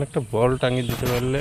এখানে একটা বল টাঙিয়ে দিতে পারলে।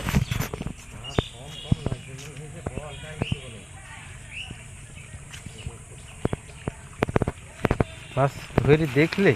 মাছ ধরে দেখলে?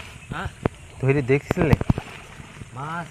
ধরে দেখছিলে? মাছ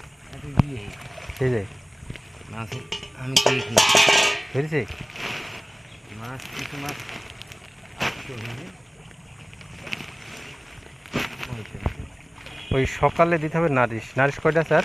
মাছ আমি ধরেছে মাছ কিছু মাছ ওই সকালে দিতে হবে নারিশ। নারিশ কয়টা স্যার?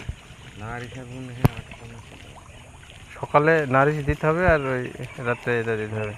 সকালে নারিশ দিতে হবে আর ওই রাত্রে এটা দিতে হবে।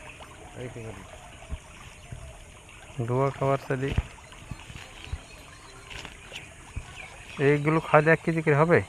ডোয়া খাবার সাদি এইগুলো খাওয়ালে এক কেজি করে হবে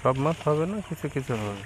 সব মাছ হবে না কিছু কিছু হবে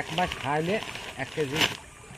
এক মাস খাইলে এক কেজি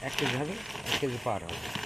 এক কেজি হবে, এক কেজি পার হবে।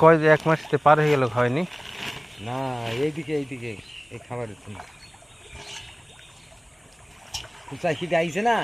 কয় এক মাসতে পার হয়ে গেল হয়নি না এইদিকে এইদিকে এই খাবারের জন্য। পঁচাশিটা আইছে না?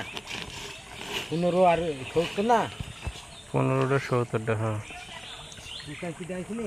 পনেরো আর সত্তর না? পনেরোটা সত্তরটা হ্যাঁ। পঁচাশিটা আইছে নি?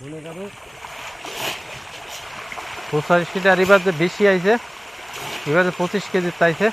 মনে করো। পঁচাশিটা আর এবার যে বেশি আইছে এবার যে পঁচিশ কেজির চাইছে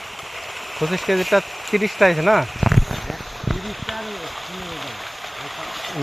পঁচিশ কেজিটা তিরিশটা আইছে না? তিরিশটা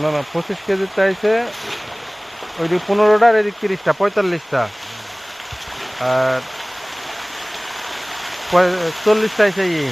না না, পঁচিশ কেজির চাইছে ওই দিক পনেরোটার এদিক তিরিশটা, পঁয়তাল্লিশটা। আর চল্লিশ আইছে ই।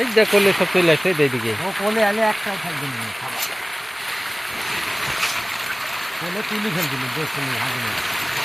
এই যা করলে সব চলে আসে এইদিকে। ও কোলে আলে একটাও থাকবে না কোলে তুলি ফেলছিল দোষ নেই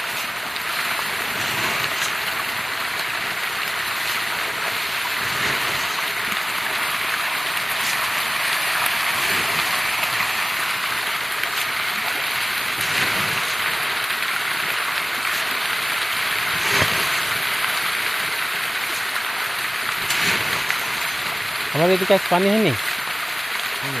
আমাদের এদিকে পানি হয়নি? হুম।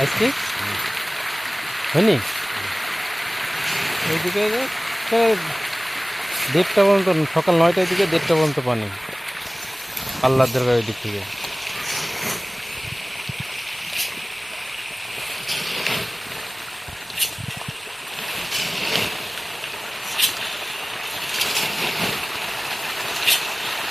আজকে? হয়নি? এইদিকে দেড়টা পর্যন্ত, সকাল নয়টার দিকে দেড়টা পর্যন্ত পানি। আল্লাহ দরকার ওই দিক থেকে।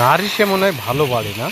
নারিশে মনে হয় ভালো বাড়ে না।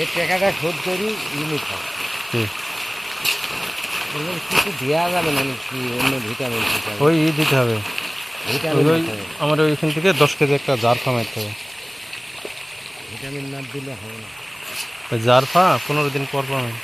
এই টাকাটা শোধ করি লিমিট হয় কিছু দেওয়া যাবে না কি অন্য ভিটামিন ওই ই দিতে হবে। ভিটামিন। আমার ওইখান থেকে দশ কেজি একটা জার খামাইতে হবে। ভিটামিন না দিলে হবে না। জারফা পনেরো দিন পর পাবেন।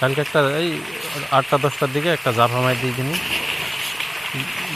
কালকে একটা এই আটটা দশটার দিকে একটা জাফা মাই দিয়ে দিন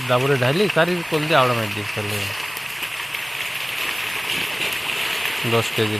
ডাবরে ঢাইলি চারি কোল দিয়ে আড়া মাই দিয়ে ফেললে দশ কেজি।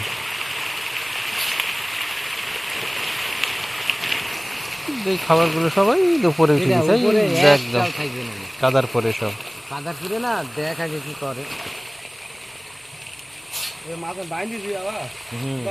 এই খাবারগুলো সবাই উপরে একদম। কাদার পরে সব। কাদা ফিরে না দেখ আগে কি করে। মাথা বাইন্দি দিয়ে আবার? হুম।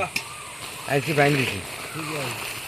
বাইন দিছি ঠিকই আছে।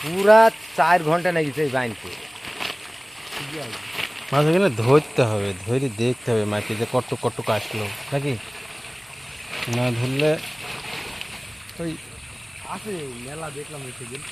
পুরা চার ঘণ্টা লেগেছে এই বাইনতে ঠিকই আছে মাছ এখানে ধরতে হবে ধরে দেখতে হবে মাকে যে কত কত আসলো নাকি? না ধরলে ওই আছে মেলা দেখলাম সেদিন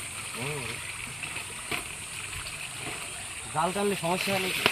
জাল টানলে সমস্যা হয় নাকি?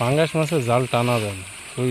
পাঙ্গাস মাছের জাল টানা যায় না ওই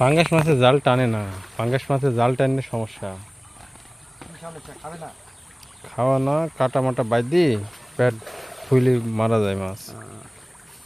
পাঙ্গাস মাছের জাল টানে না পাঙ্গাস মাছের জাল টানলে সমস্যা। সমস্যা খাবে না? খাওয়া না কাটা মাটা বাদ দিয়ে পেট ফুলে মারা যায় মাছ।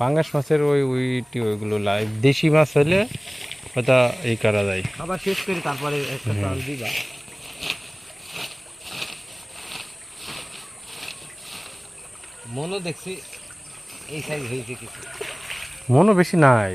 পাঙ্গাস মাছের ওই ওইটি ওইগুলো লাইভ দেশি মাছ হলে ওটা এই করা যায়। খাবার শেষ করি তারপরে একটা চাল দিবা। মনও দেখছি এই সাইজ হয়েছে কিছু। মনও বেশি নাই।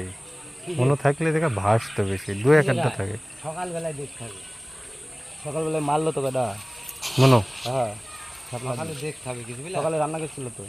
কি মনও থাকলে দেখা ভাস তো বেশি দু এক একটা থাকে। সকালবেলায় দেখতে হবে। সকালবেলায় মারলো তো বেটা। মনো হ্যাঁ। সকালে দেখতে হবে কিছু সকালে রান্না করছিল তো।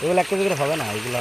এগুলো এক কেজি করে হবে না এগুলো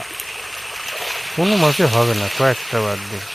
কোনো মাছে হবে না কয়েকটা বাদ দিয়ে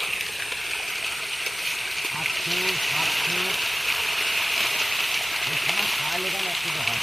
আটশো সাতশো এই সময় খাওয়ালে কেন এক কিছু হয়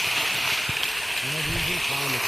আমরা দিন দিন খাওয়ালে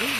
এই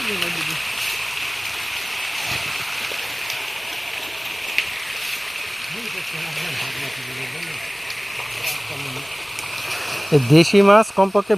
দেশি মাছ কমপক্ষে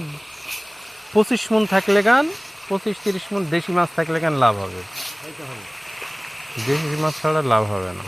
পঁচিশ মন থাকলে গান পঁচিশ তিরিশ মন দেশি মাছ থাকলে গান লাভ হবে। দেশি মাছ ছাড়া লাভ হবে না।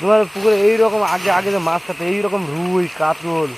তোমার পুকুরে এইরকম আগে আগে যে মাছ খাতে এইরকম রুই কাতল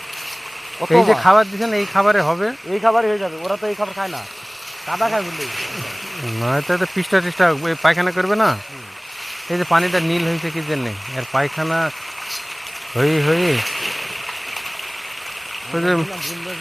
এই যে খাবার দিচ্ছেন এই খাবারে হবে। এই খাবারই হয়ে যাবে ওরা তো এই খাবার খায় না। কাদা খায় বললি না এটা তো পিস্টা টিস্টা পায়খানা করবে না এই যে পানিটা নীল হয়েছে কি জন্যে আর পায়খানা হয়ে হয়ে ওই যে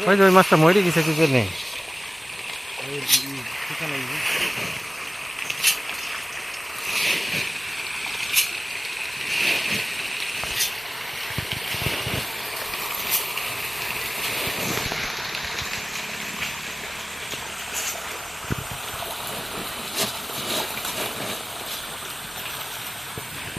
ওই যে ওই মাছটা মরে গেছে কি জন্যে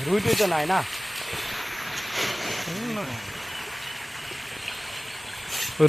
রুই টুই তো নাই না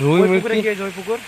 রুই মির্কি পুকুর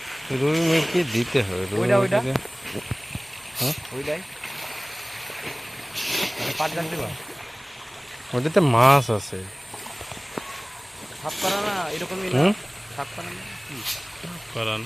রুই মির্কি দিতে হবে রুই ওইটা, ওইটা? ওইটাই পাট জান দিবা ওটাতে মাছ আছে সাত পারা না এরকমই না পারা না